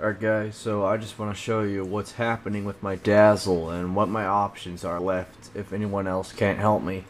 Alright guys, so I just want to show you what's happening with my Dazzle and what my options are left if anyone else can't help me.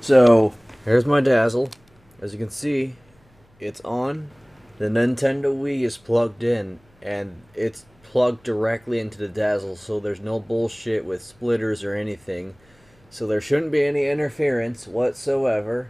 So, here's my Dazzle. As you can see, it's on. The Nintendo Wii is plugged in and it's plugged directly into the Dazzle so there's no bullshit with splitters or anything. So there shouldn't be any interference whatsoever.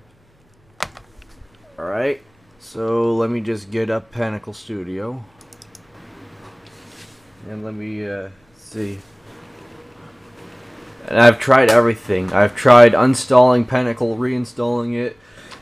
Alright, so let me just get up Pinnacle Studio. And let me uh, see. And I've tried everything. I've tried uninstalling Pinnacle, reinstalling it.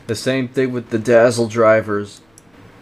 The same thing with the Dazzle drivers.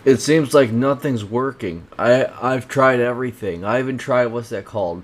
It seems like nothing's working. I I've tried everything. I even tried what's that called?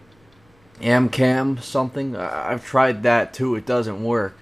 Amcam something. I, I've tried that too. It doesn't work.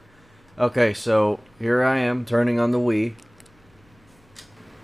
Okay, so here I am turning on the Wii.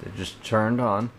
It just turned on.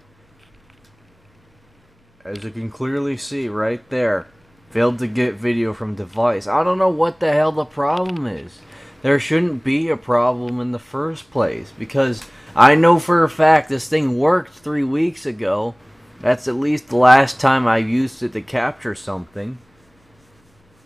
As you can clearly see right there, failed to get video from device. I don't know what the hell the problem is. There shouldn't be a problem in the first place because I know for a fact this thing worked three weeks ago. That's at least the last time I used it to capture something.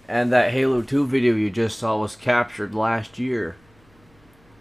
And that Halo 2 video you just saw was captured last year.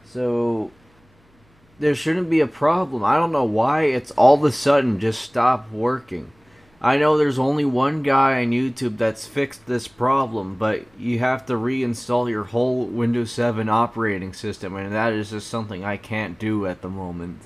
So, there shouldn't be a problem. I don't know why it's all of a sudden just stopped working. I know there's only one guy on YouTube that's fixed this problem, but you have to reinstall your whole Windows 7 operating system, and that is just something I can't do at the moment.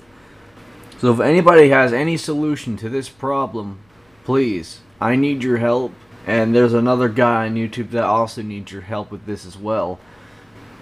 So if anybody has any solution to this problem, please, I need your help, and there's another guy on YouTube that also needs your help with this as well.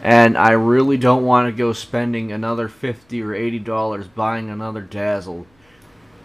And I really don't want to go spending another 50 or $80 buying another Dazzle.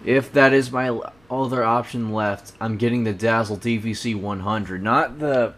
If that is my other option left, I'm getting the Dazzle DVC 100, not the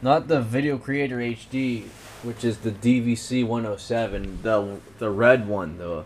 not the Video Creator HD, which is the DVC 107, the the red one, the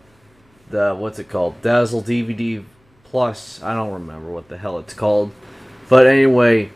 the what's it called? Dazzle DVD Plus. I don't remember what the hell it's called. But anyway,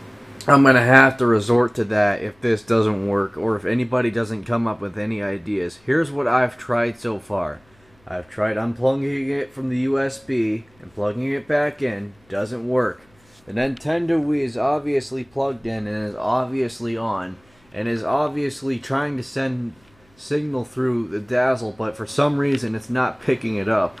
I'm going to have to resort to that if this doesn't work or if anybody doesn't come up with any ideas. Here's what I've tried so far. I've tried unplugging it from the USB and plugging it back in. Doesn't work. The Nintendo Wii is obviously plugged in and is obviously on and is obviously trying to send signal through the Dazzle, but for some reason it's not picking it up.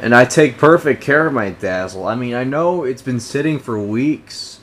And I take perfect care of my Dazzle. I mean, I know it's been sitting for weeks.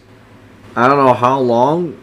I don't know how long,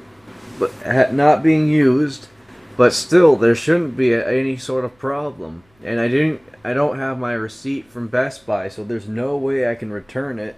but not being used. But still, there shouldn't be any sort of problem. And I didn't I don't have my receipt from Best Buy, so there's no way I can return it.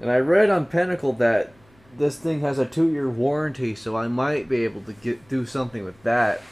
And I read on Pinnacle that this thing has a two-year warranty, so I might be able to get do something with that.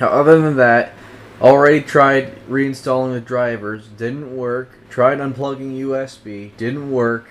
Now, other than that, already tried reinstalling the drivers, didn't work. Tried unplugging USB, didn't work.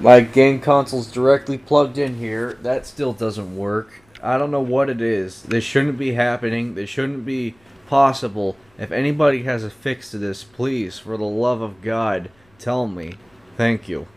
My game console's directly plugged in here, that still doesn't work. I don't know what it is. This shouldn't be happening. This shouldn't be possible. If anybody has a fix to this, please, for the love of God, tell me. Thank you.